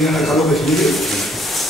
Είναι ένα καλό παιχνίδι.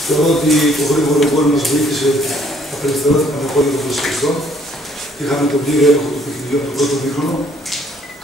Θεωρώ ότι το γρήγορο γκολ μας βοήθησε. Απελευθερώθηκαν τα πόδια των προσφυγιστών. Είχαμε τον πλήρη έλεγχο του παιχνιδιού από τον πρώτο μήχρονο.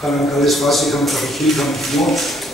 Κάναμε καλές φάσεις, είχαμε κατοχή, είχαμε θυμό,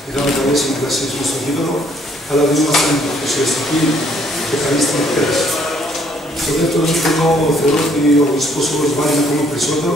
είχαμε καλές συνεργασίες μες στο γήπεδο. Αλλά δεν ήμασταν ουσιαστικοί και καλοί στην εκτέλεση. Στο δεύτερο μήχρονο θεωρώ ότι ο αγωνιστικό όρος βάλει ακόμα περισσότερο.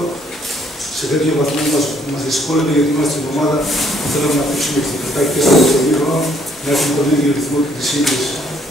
Σε τέτοιο βαθμό μας μας δυσκόλευε γιατί είμαστε στην ομάδα που θέλουμε να πείξουμε επιθετικά και στο δεύτερο μήχρονο να έχουμε τον ίδιο ρυθμό και τις ίδιες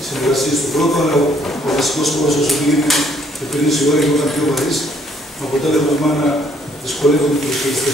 συνεργασίες του πρώτου, αλλά ο, ο βασικός όρο όσο πήγαινε και πριν η ώρα ήταν πιο βαρύ, με αποτέλεσμα να δυσκολεύονται του προσφυγιστέ.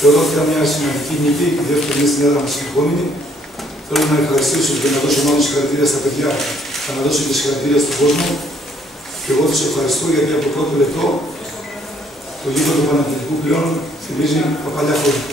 Θεωρώ ότι ήταν μια σημαντική νίκη, η δεύτερη είναι στην έδρα μας συνεχόμενη. Θέλω να ευχαριστήσω και να δώσω μάλλον συγχαρητήρια στα παιδιά, και να δώσω και συγχαρητήρια στον κόσμο. Και εγώ τους ευχαριστώ γιατί από το πρώτο λεπτό το γήπεδο του Παναθηνικού πλέον θυμίζει τα παλιά χρόνια.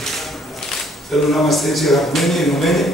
Θέλω να είμαστε έτσι αγαπημένοι, ενωμένοι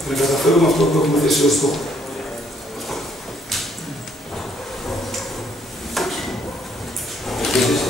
και να καταφέρουμε αυτό που έχουμε θέσει ως στόχο.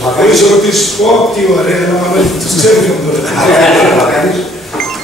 Μακάρις ερωτήσεις, πω, τι ωραία, να πάμε, τους ξέρουν τώρα.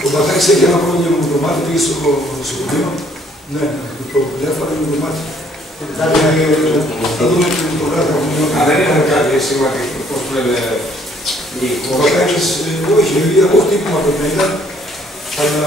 Ο Μπακάρης έχει ένα πρόβλημα με το μάτι, πήγε στο νοσοκομείο. Ναι, με το διάφορα με το μάτι. Θα δούμε και το κάθε Αν δεν είχαν κάτι σημαντικό, πώς το λένε, οι Ο Μπακάρης, όχι, από χτύπημα πρέπει να ήταν. Αλλά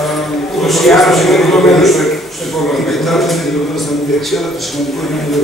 Ούτως ή άλλως είναι δηλωμένος στο στο επόμενο Την παιχνίδι. Τετάρτη είναι δηλωμένο στα μεταξύ, αλλά το σημαντικό είναι να είναι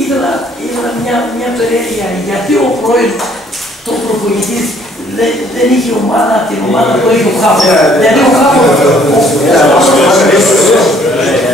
Ήθελα, ήθελα μια, μια περιέργεια γιατί ο πρώην το προπονητή δεν, δεν είχε ομάδα, την ομάδα που έχει ο Χάβο. Δηλαδή ο Χάβο.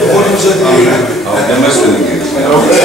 Εγώ νομίζω ότι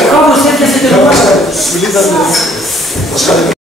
Ο Χάβο έπιασε την ομάδα. Σου λύθανε.